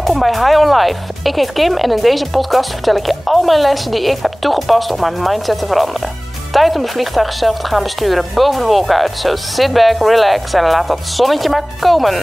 Welkom bij High on Life. Ik heet Kim en in deze podcast vertel ik je al mijn lessen die ik heb toegepast om mijn mindset te veranderen. Tijd om het vliegtuig zelf te gaan besturen boven de wolken uit. So sit back, relax en laat dat zonnetje maar komen.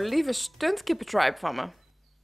Lieve stuntkippentribe van me.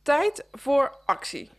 Tijd voor actie.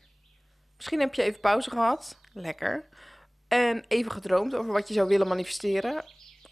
Misschien heb je even pauze gehad, lekker. En even gedroomd over wat je zou willen manifesteren.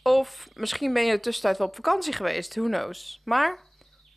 Of misschien ben je de tussentijd wel op vakantie geweest, who knows. Maar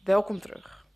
welkom terug.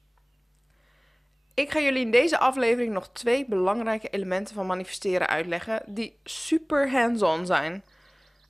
Ik ga jullie in deze aflevering nog twee belangrijke elementen van manifesteren uitleggen die super hands-on zijn.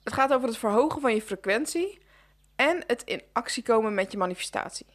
Het gaat over het verhogen van je frequentie en het in actie komen met je manifestatie.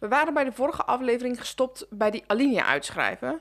We waren bij de vorige aflevering gestopt bij die alinea uitschrijven.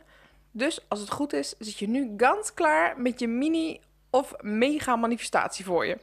Dus als het goed is, zit je nu ganz klaar met je mini of mega manifestatie voor je.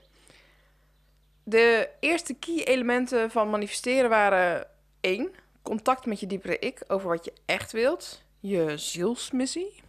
De eerste key elementen van manifesteren waren 1. Contact met je diepere ik over wat je echt wilt. Je zielsmissie.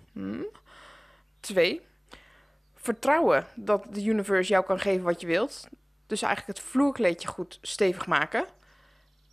2. Vertrouwen dat de universe jou kan geven wat je wilt. Dus eigenlijk het vloerkleedje goed stevig maken.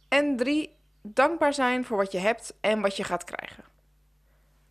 En 3 dankbaar zijn voor wat je hebt en wat je gaat krijgen.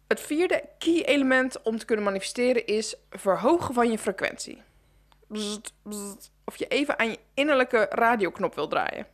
Het vierde key element om te kunnen manifesteren is verhogen van je frequentie. Of je even aan je innerlijke radioknop wil draaien.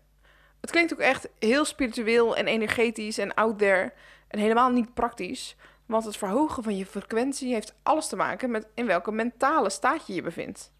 Het klinkt ook echt heel spiritueel en energetisch en out there en helemaal niet praktisch, want het verhogen van je frequentie heeft alles te maken met in welke mentale staat je je bevindt.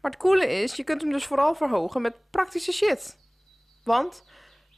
Maar het coole is, je kunt hem dus vooral verhogen met praktische shit. Want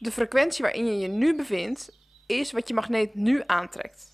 de frequentie waarin je je nu bevindt, is wat je magneet nu aantrekt.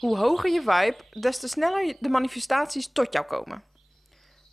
Hoe hoger je vibe, des te sneller de manifestaties tot jou komen.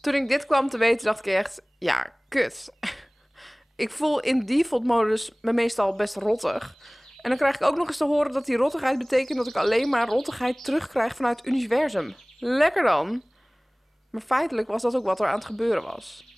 Toen ik dit kwam te weten, dacht ik echt, ja, kut. ik voel in default modus me meestal best rottig. En dan krijg ik ook nog eens te horen dat die rottigheid betekent dat ik alleen maar rottigheid terugkrijg vanuit het universum. Lekker dan. Maar feitelijk was dat ook wat er aan het gebeuren was.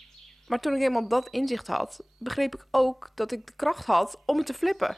Maar toen ik eenmaal dat inzicht had, begreep ik ook dat ik de kracht had om het te flippen.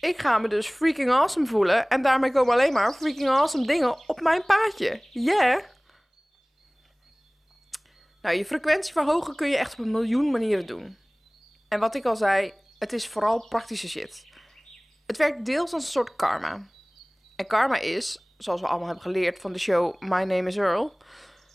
Ik ga me dus freaking awesome voelen en daarmee komen alleen maar freaking awesome dingen op mijn paadje. Yeah! Nou, je frequentie verhogen kun je echt op een miljoen manieren doen. En wat ik al zei, het is vooral praktische shit. Het werkt deels als een soort karma. En karma is, zoals we allemaal hebben geleerd van de show My Name is Earl,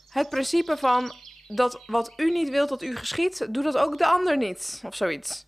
het principe van dat wat u niet wilt dat u geschiet, doe dat ook de ander niet. Of zoiets.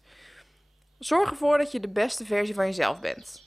Zorg ervoor dat je de beste versie van jezelf bent.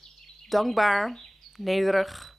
Dankbaar, nederig,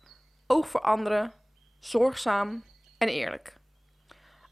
oog voor anderen, zorgzaam en eerlijk.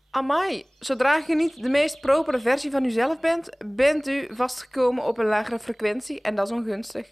Amai, zodra je niet de meest propere versie van uzelf bent, bent u vastgekomen op een lagere frequentie en dat is ongunstig.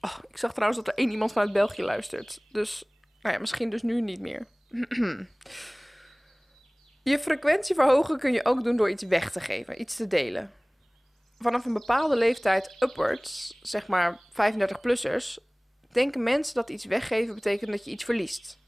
Oh, ik zag trouwens dat er één iemand vanuit België luistert. Dus, nou ja, misschien dus nu niet meer. Je frequentie verhogen kun je ook doen door iets weg te geven, iets te delen. Vanaf een bepaalde leeftijd upwards, zeg maar 35-plussers, denken mensen dat iets weggeven betekent dat je iets verliest.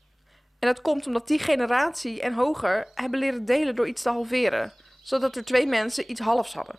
En dat komt omdat die generatie en hoger hebben leren delen door iets te halveren, zodat er twee mensen iets halfs hadden.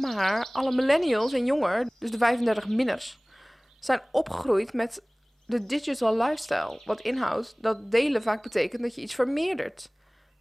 Maar alle millennials en jonger, dus de 35 minners, zijn opgegroeid met de digital lifestyle, wat inhoudt dat delen vaak betekent dat je iets vermeerdert.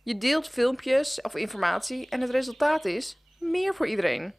Je deelt filmpjes of informatie en het resultaat is meer voor iedereen.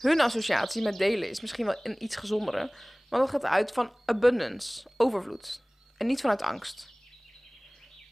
Hun associatie met delen is misschien wel een iets gezondere, want dat gaat uit van abundance, overvloed, en niet vanuit angst.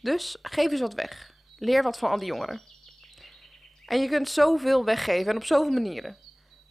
Dus geef eens wat weg. Leer wat van al die jongeren. En je kunt zoveel weggeven en op zoveel manieren.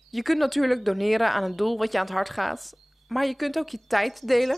Je kunt natuurlijk doneren aan een doel wat je aan het hart gaat, maar je kunt ook je tijd delen.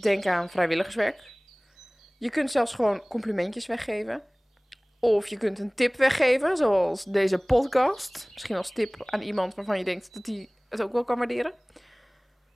Denk aan vrijwilligerswerk. Je kunt zelfs gewoon complimentjes weggeven. Of je kunt een tip weggeven, zoals deze podcast. Misschien als tip aan iemand waarvan je denkt dat hij het ook wel kan waarderen.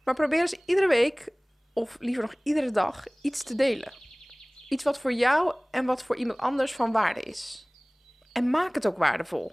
Maar probeer eens iedere week, of liever nog iedere dag, iets te delen. Iets wat voor jou en wat voor iemand anders van waarde is. En maak het ook waardevol.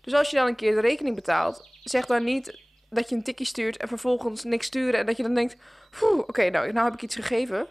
Dus als je dan een keer de rekening betaalt, zeg dan niet dat je een tikkie stuurt en vervolgens niks sturen. En dat je dan denkt, oké, nou, nou heb ik iets gegeven.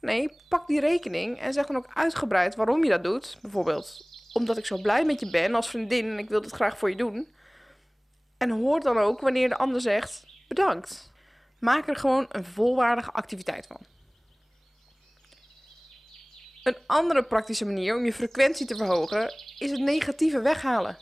Nee, pak die rekening en zeg dan ook uitgebreid waarom je dat doet. Bijvoorbeeld omdat ik zo blij met je ben als vriendin en ik wil het graag voor je doen. En hoor dan ook wanneer de ander zegt bedankt. Maak er gewoon een volwaardige activiteit van. Een andere praktische manier om je frequentie te verhogen is het negatieve weghalen.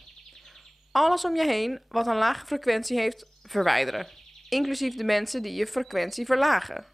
Alles om je heen wat een lage frequentie heeft, verwijderen. Inclusief de mensen die je frequentie verlagen.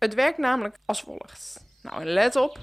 Het werkt namelijk als volgt. Nou, en let op.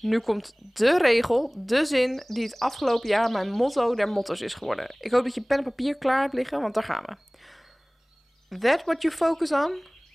Nu komt de regel, de zin die het afgelopen jaar mijn motto der motto's is geworden. Ik hoop dat je pen en papier klaar hebt liggen, want daar gaan we. That what you focus on,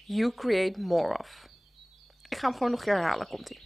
you create more of. Ik ga hem gewoon nog een keer herhalen, komt ie.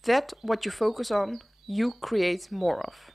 That what you focus on, you create more of.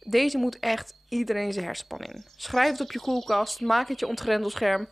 Deze moet echt iedereen zijn hersenspan in. Schrijf het op je koelkast, maak het je ontgrendelscherm,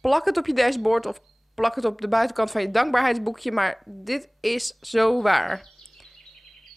plak het op je dashboard of plak het op de buitenkant van je dankbaarheidsboekje, maar dit is zo waar.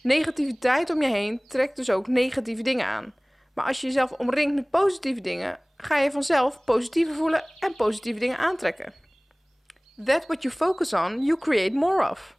Negativiteit om je heen trekt dus ook negatieve dingen aan. Maar als je jezelf omringt met positieve dingen, ga je vanzelf positiever voelen en positieve dingen aantrekken. That what you focus on, you create more of.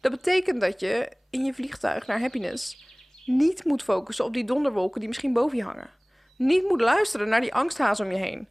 Dat betekent dat je in je vliegtuig naar happiness niet moet focussen op die donderwolken die misschien boven je hangen. Niet moet luisteren naar die angsthaas om je heen.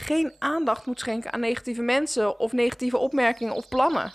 Geen aandacht moet schenken aan negatieve mensen of negatieve opmerkingen of plannen.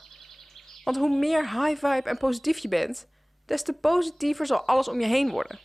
Want hoe meer high vibe en positief je bent, des te positiever zal alles om je heen worden.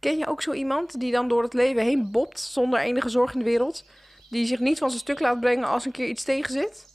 Ken je ook zo iemand die dan door het leven heen bopt zonder enige zorg in de wereld? Die zich niet van zijn stuk laat brengen als een keer iets tegen zit?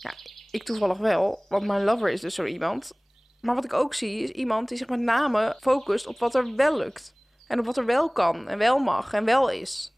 Ja, ik toevallig wel, want mijn lover is dus zo iemand. Maar wat ik ook zie is iemand die zich met name focust op wat er wel lukt. En op wat er wel kan en wel mag en wel is.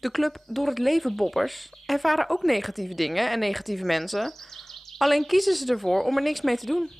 De club Door het Leven Boppers ervaren ook negatieve dingen en negatieve mensen. Alleen kiezen ze ervoor om er niks mee te doen.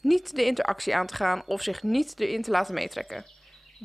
Niet de interactie aan te gaan of zich niet erin te laten meetrekken.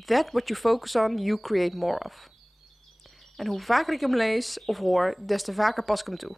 That what you focus on, you create more of. En hoe vaker ik hem lees of hoor, des te vaker pas ik hem toe.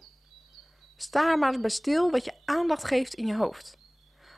Sta er maar eens bij stil wat je aandacht geeft in je hoofd.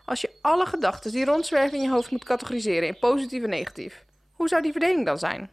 Als je alle gedachten die rondzwerven in je hoofd moet categoriseren in positief en negatief, hoe zou die verdeling dan zijn?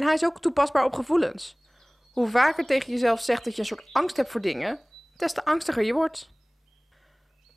En hij is ook toepasbaar op gevoelens. Hoe vaker tegen jezelf zegt dat je een soort angst hebt voor dingen, des te angstiger je wordt.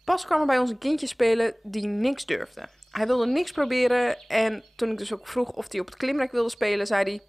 Pas kwam er bij ons een kindje spelen die niks durfde. Hij wilde niks proberen en toen ik dus ook vroeg of hij op het klimrek wilde spelen, zei hij: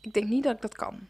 Ik denk niet dat ik dat kan.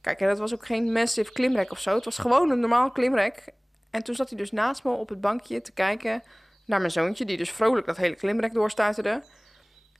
Kijk, en dat was ook geen massive klimrek of zo. Het was gewoon een normaal klimrek. En toen zat hij dus naast me op het bankje te kijken naar mijn zoontje, die dus vrolijk dat hele klimrek doorstuiterde.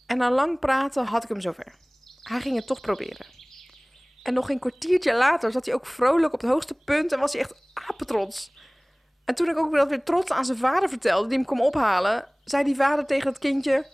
En na lang praten had ik hem zover. Hij ging het toch proberen. En nog een kwartiertje later zat hij ook vrolijk op het hoogste punt en was hij echt apetrots. En toen ik ook weer, weer trots aan zijn vader vertelde, die hem kwam ophalen, zei die vader tegen het kindje: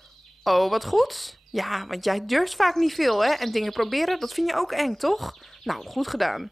Oh, wat goed. Ja, want jij durft vaak niet veel, hè? En dingen proberen, dat vind je ook eng, toch? Nou, goed gedaan.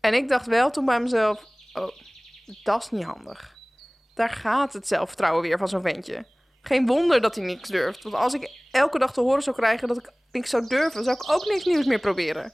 En ik dacht wel toen bij mezelf: Oh, dat is niet handig. Daar gaat het zelfvertrouwen weer van zo'n ventje. Geen wonder dat hij niks durft. Want als ik elke dag te horen zou krijgen dat ik niks zou durven, zou ik ook niks nieuws meer proberen.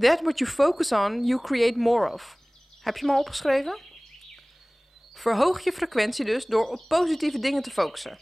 That what you focus on, you create more of. Heb je me al opgeschreven? Verhoog je frequentie dus door op positieve dingen te focussen.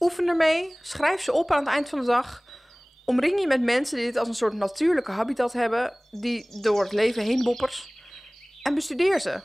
Oefen ermee, schrijf ze op aan het eind van de dag. Omring je met mensen die dit als een soort natuurlijke habitat hebben, die door het leven heen boppers. En bestudeer ze.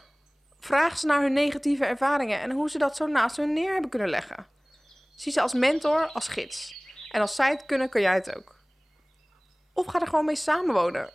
Vraag ze naar hun negatieve ervaringen en hoe ze dat zo naast hun neer hebben kunnen leggen. Zie ze als mentor, als gids. En als zij het kunnen, kun jij het ook. Of ga er gewoon mee samenwonen.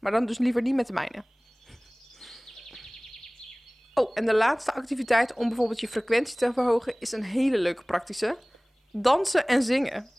Maar dan dus liever niet met de mijne. Oh, en de laatste activiteit om bijvoorbeeld je frequentie te verhogen is een hele leuke praktische. Dansen en zingen.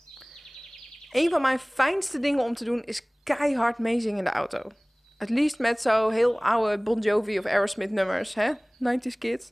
Een van mijn fijnste dingen om te doen is keihard meezingen in de auto. Het liefst met zo heel oude Bon Jovi of Aerosmith nummers, hè? 90s kids.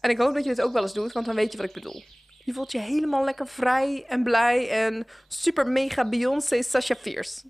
En ik hoop dat je het ook wel eens doet, want dan weet je wat ik bedoel. Je voelt je helemaal lekker vrij en blij en super mega Beyoncé Sasha Fierce.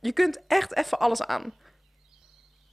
Je kunt echt even alles aan.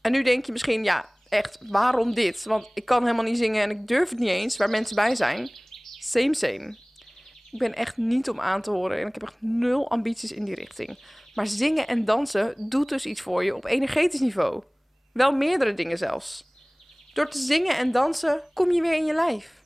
En nu denk je misschien, ja, echt, waarom dit? Want ik kan helemaal niet zingen en ik durf het niet eens waar mensen bij zijn. Same, same. Ik ben echt niet om aan te horen en ik heb echt nul ambities in die richting. Maar zingen en dansen doet dus iets voor je op energetisch niveau. Wel meerdere dingen zelfs. Door te zingen en dansen kom je weer in je lijf.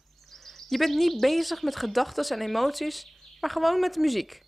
Je bent niet bezig met gedachten en emoties, maar gewoon met de muziek.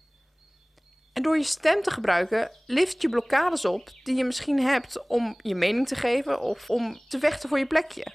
En door je stem te gebruiken, lift je blokkades op die je misschien hebt om je mening te geven of om te vechten voor je plekje.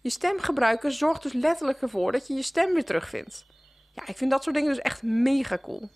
Je stem gebruiken zorgt dus letterlijk ervoor dat je je stem weer terugvindt. Ja, ik vind dat soort dingen dus echt mega cool.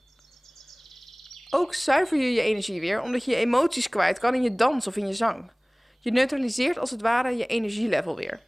Ook zuiver je je energie weer, omdat je je emoties kwijt kan in je dans of in je zang. Je neutraliseert als het ware je energielevel weer.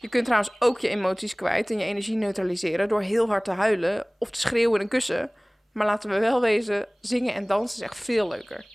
Je kunt trouwens ook je emoties kwijt en je energie neutraliseren door heel hard te huilen of te schreeuwen en kussen. Maar laten we wel wezen, zingen en dansen is echt veel leuker.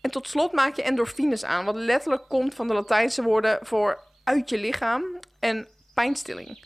En tot slot maak je endorfines aan, wat letterlijk komt van de Latijnse woorden voor uit je lichaam en pijnstilling.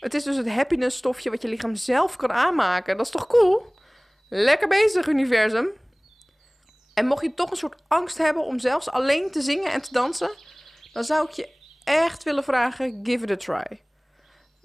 Het is dus het happiness stofje wat je lichaam zelf kan aanmaken. Dat is toch cool? Lekker bezig, universum. En mocht je toch een soort angst hebben om zelfs alleen te zingen en te dansen, dan zou ik je echt willen vragen: give it a try.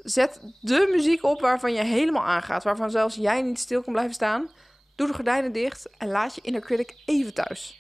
Zet de muziek op waarvan je helemaal aangaat, waarvan zelfs jij niet stil kan blijven staan. Doe de gordijnen dicht en laat je inner critic even thuis.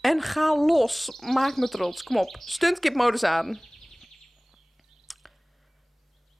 En ga los. Maak me trots. Kom op. Stuntkip-modus aan.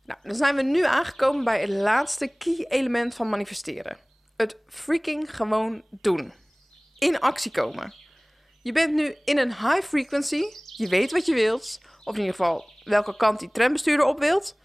Nou, dan zijn we nu aangekomen bij het laatste key element van manifesteren. Het freaking gewoon doen. In actie komen. Je bent nu in een high frequency. Je weet wat je wilt. Of in ieder geval welke kant die trambestuurder op wilt.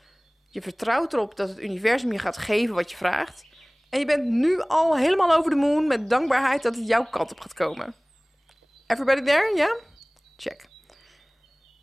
Je vertrouwt erop dat het universum je gaat geven wat je vraagt. En je bent nu al helemaal over de moon met dankbaarheid dat het jouw kant op gaat komen. Everybody there? Ja? Check.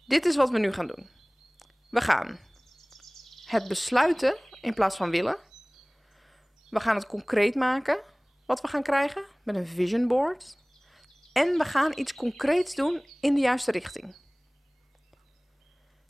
Dit is wat we nu gaan doen. We gaan het besluiten in plaats van willen. We gaan het concreet maken wat we gaan krijgen met een vision board. En we gaan iets concreets doen in de juiste richting.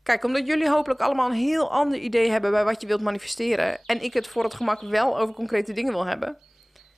Kijk, omdat jullie hopelijk allemaal een heel ander idee hebben bij wat je wilt manifesteren en ik het voor het gemak wel over concrete dingen wil hebben,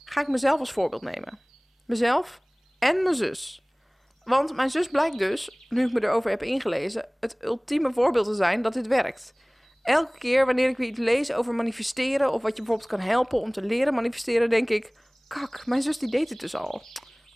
ga ik mezelf als voorbeeld nemen. Mezelf en mijn zus. Want mijn zus blijkt dus, nu ik me erover heb ingelezen, het ultieme voorbeeld te zijn dat dit werkt. Elke keer wanneer ik weer iets lees over manifesteren of wat je bijvoorbeeld kan helpen om te leren manifesteren, denk ik: kak, mijn zus die deed het dus al.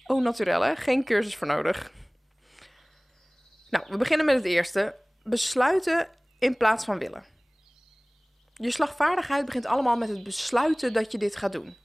Oh, naturel hè, geen cursus voor nodig. Nou, we beginnen met het eerste: besluiten in plaats van willen. Je slagvaardigheid begint allemaal met het besluiten dat je dit gaat doen.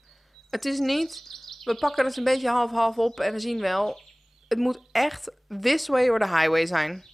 Het is niet, we pakken het een beetje half-half op en we zien wel. Het moet echt this way or the highway zijn.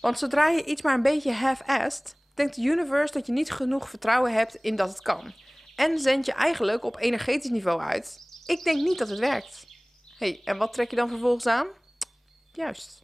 Want zodra je iets maar een beetje half-assed, denkt de universe dat je niet genoeg vertrouwen hebt in dat het kan. En zend je eigenlijk op energetisch niveau uit. Ik denk niet dat het werkt. hey, en wat trek je dan vervolgens aan? Juist.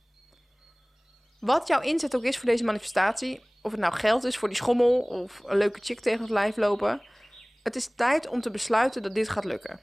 Wat jouw inzet ook is voor deze manifestatie, of het nou geld is voor die schommel of een leuke chick tegen het lijf lopen, het is tijd om te besluiten dat dit gaat lukken.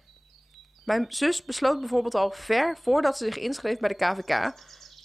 Mijn zus besloot bijvoorbeeld al ver voordat ze zich inschreef bij de KVK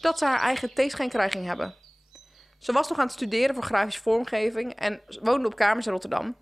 dat ze haar eigen theeschenkrijg ging hebben. Ze was nog aan het studeren voor grafische vormgeving en woonde op kamers in Rotterdam.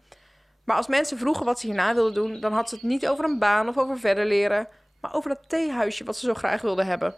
Maar als mensen vroegen wat ze hierna wilde doen, dan had ze het niet over een baan of over verder leren, maar over dat theehuisje wat ze zo graag wilde hebben.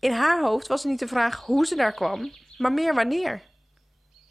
In haar hoofd was het niet de vraag hoe ze daar kwam, maar meer wanneer.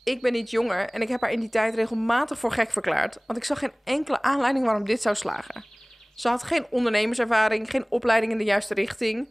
Ik ben niet jonger en ik heb haar in die tijd regelmatig voor gek verklaard, want ik zag geen enkele aanleiding waarom dit zou slagen. Ze had geen ondernemerservaring, geen opleiding in de juiste richting.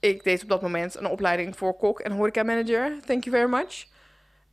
Ik deed op dat moment een opleiding voor kok en horeca manager. Thank you very much.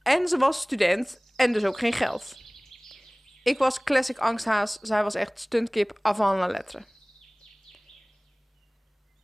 En ze was student en dus ook geen geld. Ik was classic angsthaas. Zij was echt stuntkip avant la.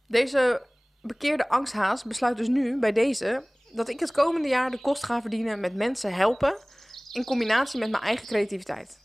Deze bekeerde angsthaas besluit dus nu bij deze dat ik het komende jaar de kost ga verdienen met mensen helpen in combinatie met mijn eigen creativiteit.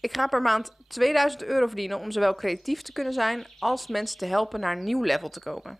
Ik ga per maand 2000 euro verdienen om zowel creatief te kunnen zijn als mensen te helpen naar een nieuw level te komen.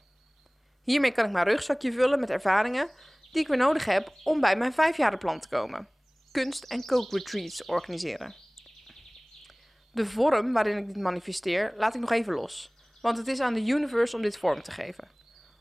Hiermee kan ik mijn rugzakje vullen met ervaringen die ik weer nodig heb om bij mijn vijfjarenplan te komen. Kunst- en kookretreats organiseren. De vorm waarin ik dit manifesteer laat ik nog even los. Want het is aan de universe om dit vorm te geven.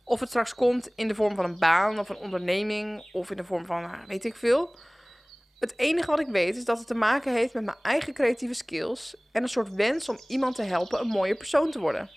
Of het straks komt in de vorm van een baan of een onderneming of in de vorm van nou, weet ik veel. Het enige wat ik weet is dat het te maken heeft met mijn eigen creatieve skills en een soort wens om iemand te helpen een mooie persoon te worden.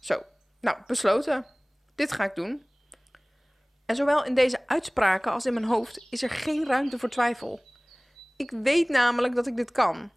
Zo, nou, besloten. Dit ga ik doen. En zowel in deze uitspraken als in mijn hoofd is er geen ruimte voor twijfel. Ik weet namelijk dat ik dit kan.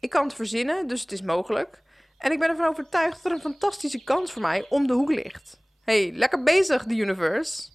Ik kan het verzinnen, dus het is mogelijk. En ik ben ervan overtuigd dat er een fantastische kans voor mij om de hoek ligt. hey, lekker bezig, de universe.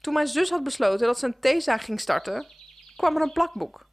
Toen mijn zus had besloten dat ze een theezaak ging starten, kwam er een plakboek.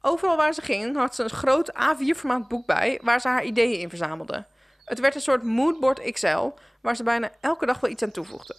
Overal waar ze ging had ze een groot A4-formaat boek bij waar ze haar ideeën in verzamelde. Het werd een soort moodboard XL waar ze bijna elke dag wel iets aan toevoegde.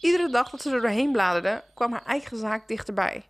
Iedere dag dat ze er doorheen bladerde, kwam haar eigen zaak dichterbij.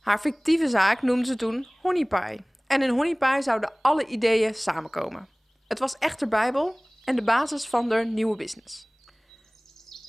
Haar fictieve zaak noemde ze toen Honey Pie. En in Honey Pie zouden alle ideeën samenkomen. Het was echt de Bijbel en de basis van de nieuwe business.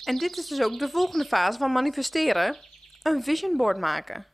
En dit is dus ook de volgende fase van manifesteren: een vision board maken.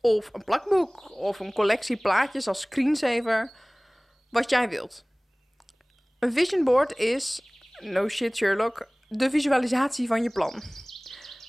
Of een plakboek of een collectie plaatjes als screensaver, wat jij wilt. Een vision board is, no shit Sherlock, de visualisatie van je plan.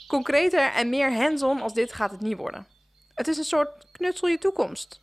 Concreter en meer hands-on als dit gaat het niet worden. Het is een soort knutsel je toekomst.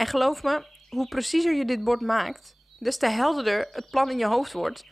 En geloof me, hoe preciezer je dit bord maakt, des te helderder het plan in je hoofd wordt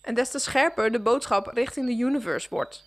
en des te scherper de boodschap richting de universe wordt.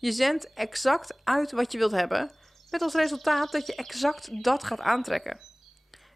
Je zendt exact uit wat je wilt hebben, met als resultaat dat je exact dat gaat aantrekken.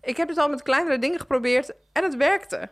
Ik heb het al met kleinere dingen geprobeerd en het werkte.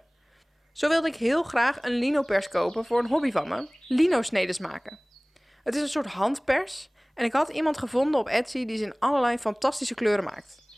Zo wilde ik heel graag een linopers kopen voor een hobby van me, lino-snedes maken. Het is een soort handpers en ik had iemand gevonden op Etsy die ze in allerlei fantastische kleuren maakt.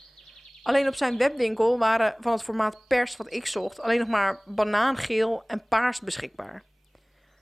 Alleen op zijn webwinkel waren van het formaat pers wat ik zocht alleen nog maar banaangeel en paars beschikbaar.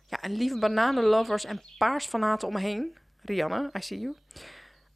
Ja, en lieve bananenlovers en paarsfanaten om me Rianne, I see you.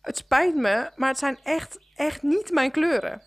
Het spijt me, maar het zijn echt, echt niet mijn kleuren.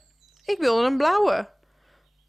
Ik wilde een blauwe.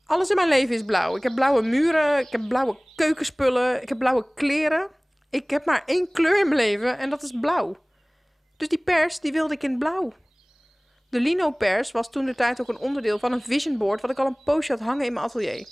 Alles in mijn leven is blauw. Ik heb blauwe muren, ik heb blauwe keukenspullen, ik heb blauwe kleren. Ik heb maar één kleur in mijn leven en dat is blauw. Dus die pers, die wilde ik in blauw. De lino pers was toen de tijd ook een onderdeel van een vision board wat ik al een poosje had hangen in mijn atelier.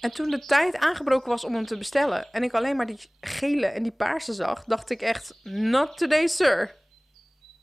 En toen de tijd aangebroken was om hem te bestellen en ik alleen maar die gele en die paarse zag, dacht ik echt, not today sir.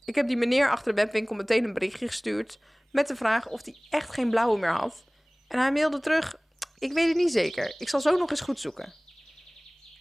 Ik heb die meneer achter de webwinkel meteen een berichtje gestuurd met de vraag of hij echt geen blauwe meer had. En hij mailde terug, ik weet het niet zeker, ik zal zo nog eens goed zoeken.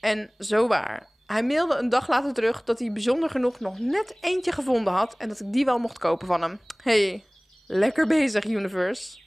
En zo waar. Hij mailde een dag later terug dat hij bijzonder genoeg nog net eentje gevonden had en dat ik die wel mocht kopen van hem. Hey, lekker bezig, universe.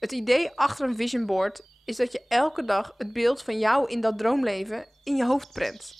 Het idee achter een vision board is dat je elke dag het beeld van jou in dat droomleven in je hoofd prent.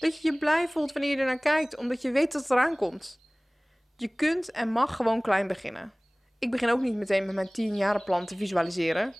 Dat je je blij voelt wanneer je er naar kijkt, omdat je weet dat het eraan komt. Je kunt en mag gewoon klein beginnen. Ik begin ook niet meteen met mijn 10 jaren plan te visualiseren.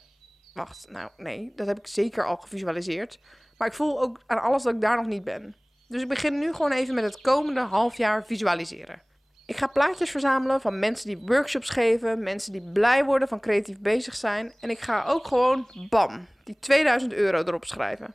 Wacht, nou nee, dat heb ik zeker al gevisualiseerd. Maar ik voel ook aan alles dat ik daar nog niet ben. Dus ik begin nu gewoon even met het komende half jaar visualiseren. Ik ga plaatjes verzamelen van mensen die workshops geven, mensen die blij worden van creatief bezig zijn. En ik ga ook gewoon, bam, die 2000 euro erop schrijven.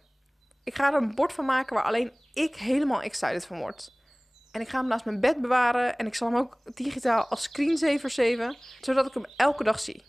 Ik ga er een bord van maken waar alleen ik helemaal excited van word. En ik ga hem naast mijn bed bewaren en ik zal hem ook digitaal als screensaver zeven, zodat ik hem elke dag zie.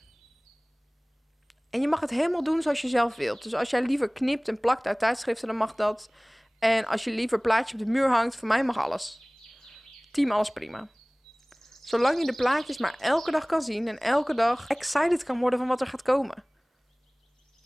En je mag het helemaal doen zoals je zelf wilt. Dus als jij liever knipt en plakt uit tijdschriften, dan mag dat. En als je liever plaatje op de muur hangt, voor mij mag alles. Team alles prima. Zolang je de plaatjes maar elke dag kan zien en elke dag excited kan worden van wat er gaat komen.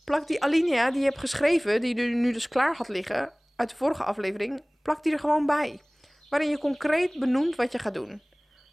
Plak die alinea die je hebt geschreven, die je nu dus klaar had liggen uit de vorige aflevering, plak die er gewoon bij. Waarin je concreet benoemt wat je gaat doen.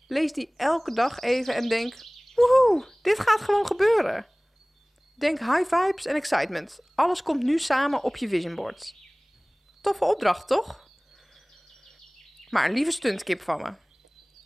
Lees die elke dag even en denk: woehoe, dit gaat gewoon gebeuren. Denk high vibes en excitement. Alles komt nu samen op je vision board. Toffe opdracht, toch? Maar lieve stuntkip van me.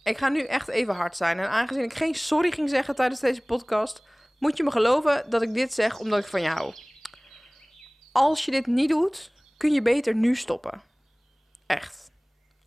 Ik ga nu echt even hard zijn. En aangezien ik geen sorry ging zeggen tijdens deze podcast, moet je me geloven dat ik dit zeg omdat ik van je hou. Als je dit niet doet, kun je beter nu stoppen. Echt.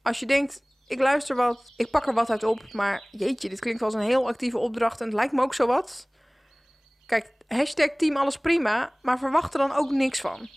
Als je denkt, ik luister wat, ik pak er wat uit op, maar jeetje, dit klinkt als een heel actieve opdracht en het lijkt me ook zo wat. Hashtag team alles prima, maar verwacht er dan ook niks van.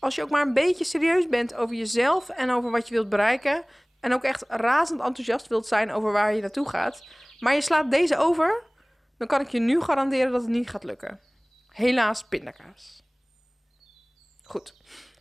Als je ook maar een beetje serieus bent over jezelf en over wat je wilt bereiken, en ook echt razend enthousiast wilt zijn over waar je naartoe gaat, maar je slaat deze over, dan kan ik je nu garanderen dat het niet gaat lukken. Helaas pindakaas. Goed,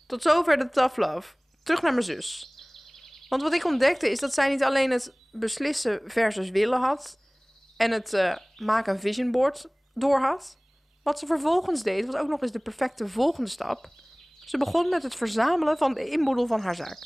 tot zover de tough love. Terug naar mijn zus. Want wat ik ontdekte is dat zij niet alleen het beslissen versus willen had en het uh, maken een vision board door had. Wat ze vervolgens deed was ook nog eens de perfecte volgende stap. Ze begon met het verzamelen van de inboedel van haar zaak.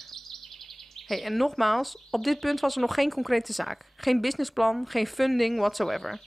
Hey, en nogmaals, op dit punt was er nog geen concrete zaak. Geen businessplan, geen funding whatsoever.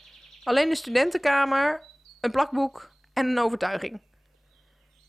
Alleen de studentenkamer, een plakboek en een overtuiging.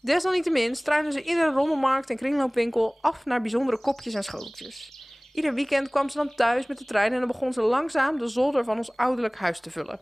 Desalniettemin struinen ze iedere rommelmarkt en kringloopwinkel af naar bijzondere kopjes en schoteltjes. Ieder weekend kwam ze dan thuis met de trein en dan begon ze langzaam de zolder van ons ouderlijk huis te vullen.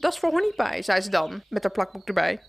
Dat is voor honeypie, zei ze dan, met haar plakboek erbij.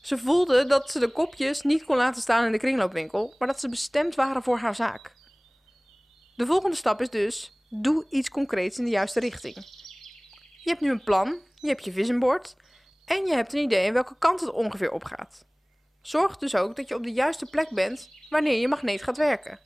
Ze voelde dat ze de kopjes niet kon laten staan in de kringloopwinkel, maar dat ze bestemd waren voor haar zaak. De volgende stap is dus: doe iets concreets in de juiste richting. Je hebt nu een plan, je hebt je vision board En je hebt een idee in welke kant het ongeveer opgaat. Zorg dus ook dat je op de juiste plek bent wanneer je magneet gaat werken.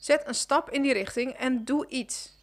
Zet een stap in die richting en doe iets.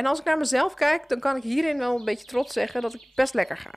En als ik naar mezelf kijk, dan kan ik hierin wel een beetje trots zeggen dat ik best lekker ga.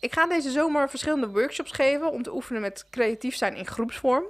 Ik ga deze zomer verschillende workshops geven om te oefenen met creatief zijn in groepsvorm.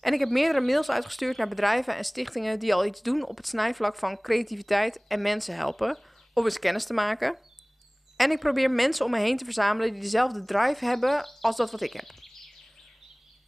En ik heb meerdere mails uitgestuurd naar bedrijven en stichtingen die al iets doen op het snijvlak van creativiteit en mensen helpen, om eens kennis te maken. En ik probeer mensen om me heen te verzamelen die dezelfde drive hebben als dat wat ik heb.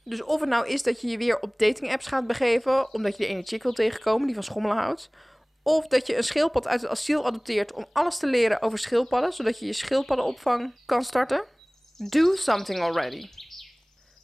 Dus of het nou is dat je je weer op dating apps gaat begeven omdat je de ene chick wil tegenkomen die van schommelen houdt, of dat je een schildpad uit het asiel adopteert om alles te leren over schildpadden, zodat je je schildpaddenopvang kan starten. Do something already.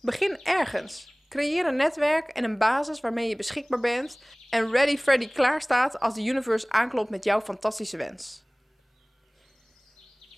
Begin ergens. Creëer een netwerk en een basis waarmee je beschikbaar bent en ready Freddy klaar staat als de universe aanklopt met jouw fantastische wens.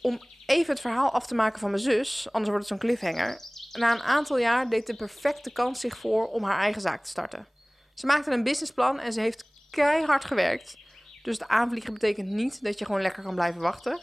Om even het verhaal af te maken van mijn zus, anders wordt het zo'n cliffhanger. Na een aantal jaar deed de perfecte kans zich voor om haar eigen zaak te starten. Ze maakte een businessplan en ze heeft keihard gewerkt. Dus het aanvliegen betekent niet dat je gewoon lekker kan blijven wachten.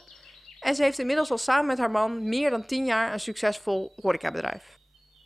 En ze heeft inmiddels al samen met haar man meer dan 10 jaar een succesvol horecabedrijf.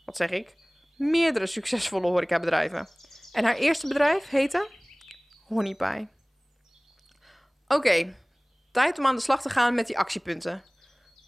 Wat zeg ik? Meerdere succesvolle horecabedrijven. En haar eerste bedrijf heette Honeypie. Oké, tijd om aan de slag te gaan met die actiepunten.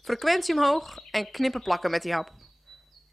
Frequentie omhoog en knippen plakken met die hap.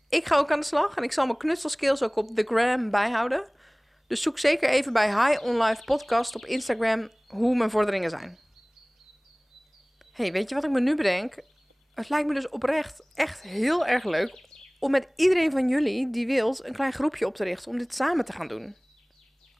Ik ga ook aan de slag en ik zal mijn knutselskills ook op The Gram bijhouden. Dus zoek zeker even bij High On Life Podcast op Instagram hoe mijn vorderingen zijn. hey, weet je wat ik me nu bedenk? Het lijkt me dus oprecht echt heel erg leuk om met iedereen van jullie die wilt een klein groepje op te richten om dit samen te gaan doen.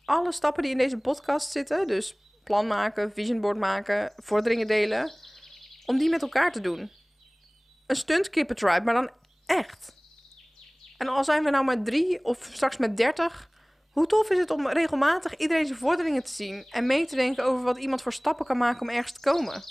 Alle stappen die in deze podcast zitten, dus plan maken, visionboard maken, vorderingen delen, om die met elkaar te doen. Een stunt tribe, maar dan echt. En al zijn we nou met drie of straks met dertig, hoe tof is het om regelmatig iedereen zijn vorderingen te zien en mee te denken over wat iemand voor stappen kan maken om ergens te komen?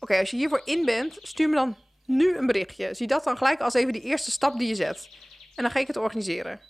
Oké, als je hiervoor in bent, stuur me dan nu een berichtje. Zie dat dan gelijk als even die eerste stap die je zet. En dan ga ik het organiseren.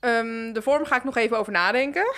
Um, de vorm ga ik nog even over nadenken.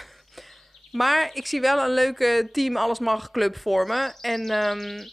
Maar ik zie wel een leuke team Alles Mag club vormen. En um,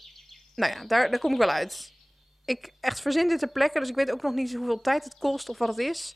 nou ja, daar, daar kom ik wel uit. Ik echt verzin dit ter plekke, dus ik weet ook nog niet hoeveel tijd het kost of wat het is.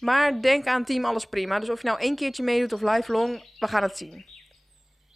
Maar denk aan team Alles Prima. Dus of je nou één keertje meedoet of lifelong, we gaan het zien.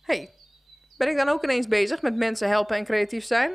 hey, ben ik dan ook ineens bezig met mensen helpen en creatief zijn?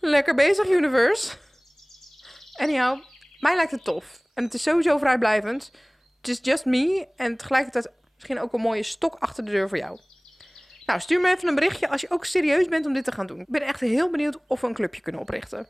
Lekker bezig, universe. Anyhow, mij lijkt het tof. En het is sowieso vrijblijvend. Het is just me en tegelijkertijd misschien ook een mooie stok achter de deur voor jou. Nou, stuur me even een berichtje als je ook serieus bent om dit te gaan doen. Ik ben echt heel benieuwd of we een clubje kunnen oprichten.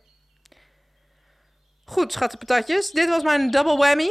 Goed, schatte patatjes. Dit was mijn double whammy.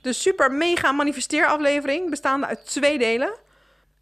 De super mega manifesteeraflevering bestaande uit twee delen.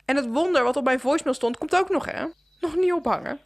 En het wonder wat op mijn voicemail stond, komt ook nog, hè? Nog niet ophangen.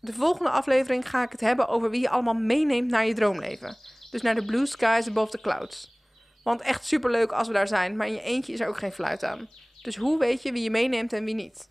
De volgende aflevering ga ik het hebben over wie je allemaal meeneemt naar je droomleven. Dus naar de blue skies above the clouds. Want echt superleuk als we daar zijn, maar in je eentje is er ook geen fluit aan. Dus hoe weet je wie je meeneemt en wie niet?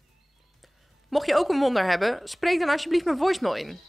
Mocht je ook een wonder hebben, spreek dan alsjeblieft mijn voicemail in.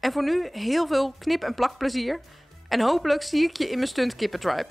En voor nu heel veel knip- en plakplezier. En hopelijk zie ik je in mijn stunt tribe.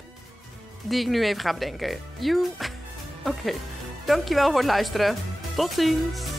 Die ik nu even ga bedenken. Joe. Oké. Dankjewel voor het luisteren. Tot ziens.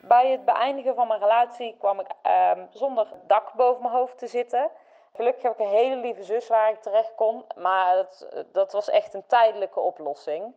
Bij het beëindigen van mijn relatie kwam ik ehm, zonder dak boven mijn hoofd te zitten. Gelukkig heb ik een hele lieve zus waar ik terecht kon, maar dat, dat was echt een tijdelijke oplossing.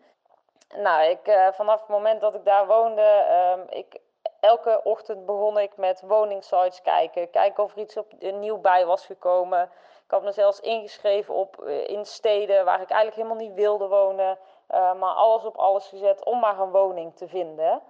Nou, ik, uh, vanaf het moment dat ik daar woonde, um, ik, elke ochtend begon ik met woningsites kijken. Kijken of er iets op, nieuw bij was gekomen. Ik had me zelfs ingeschreven op, uh, in steden waar ik eigenlijk helemaal niet wilde wonen. Maar alles op alles gezet om maar een woning te vinden.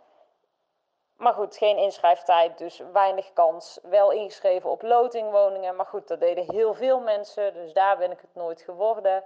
Maar goed, geen inschrijftijd, dus weinig kans. Wel ingeschreven op lotingwoningen, maar goed, dat deden heel veel mensen, dus daar ben ik het nooit geworden.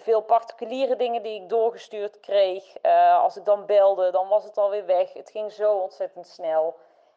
Veel particuliere dingen die ik doorgestuurd kreeg. Uh, als ik dan belde, dan was het alweer weg. Het ging zo ontzettend snel.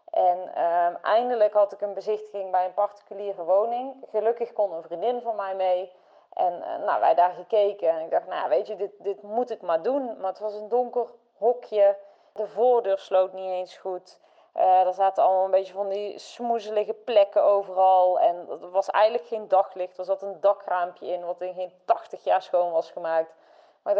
En uh, eindelijk had ik een bezichtiging bij een particuliere woning. Gelukkig kon een vriendin van mij mee. En uh, nou, wij daar gekeken. En ik dacht, nou weet je, dit, dit moet ik maar doen. Maar het was een donker hokje. De voordeur sloot niet eens goed. Uh, er zaten allemaal een beetje van die smoezelige plekken overal. En er was eigenlijk geen daglicht. Er zat een dakraampje in wat in geen 80 jaar schoon was gemaakt. Maar ik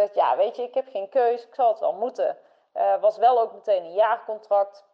dacht, ja, weet je, ik heb geen keus. Ik zal het wel moeten. Uh, was wel ook meteen een jaarcontract.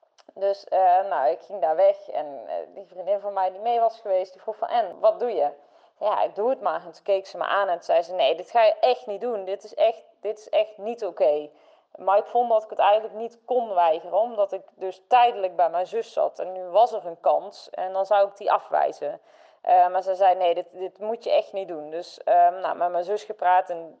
Dus uh, nou, ik ging daar weg. En die vriendin van mij die mee was geweest, die vroeg van, en, wat doe je? Ja, ik doe het maar. En toen keek ze me aan en zei ze, nee, dit ga je echt niet doen. Dit is echt, dit is echt niet oké. Maar ik vond dat ik het eigenlijk niet kon weigeren, omdat ik dus tijdelijk bij mijn zus zat. En nu was er een kans en dan zou ik die afwijzen. Uh, maar ze zei, nee, dit, dit moet je echt niet doen. Dus um, nou, met mijn zus gepraat en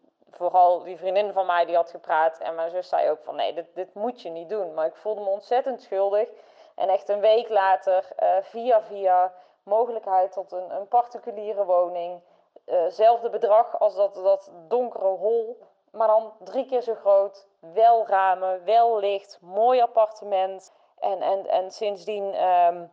vooral die vriendin van mij die had gepraat. En mijn zus zei ook van, nee, dit, dit moet je niet doen. Maar ik voelde me ontzettend schuldig. En echt een week later, uh, via via, mogelijkheid tot een, een particuliere woning. Uh, zelfde bedrag als dat, dat donkere hol maar dan drie keer zo groot. Wel ramen, wel licht, mooi appartement. En, en, en sindsdien ehm,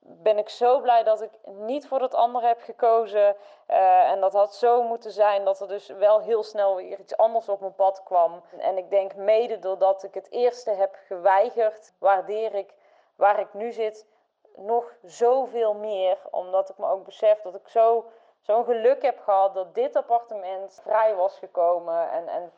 ben ik zo blij dat ik niet voor het andere heb gekozen. Uh, en dat had zo moeten zijn dat er dus wel heel snel weer iets anders op mijn pad kwam. En ik denk mede doordat ik het eerste heb geweigerd, waardeer ik waar ik nu zit nog zoveel meer. Omdat ik me ook besef dat ik zo zo'n geluk heb gehad dat dit appartement vrij was gekomen en, en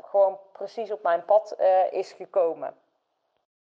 gewoon precies op mijn pad uh, is gekomen.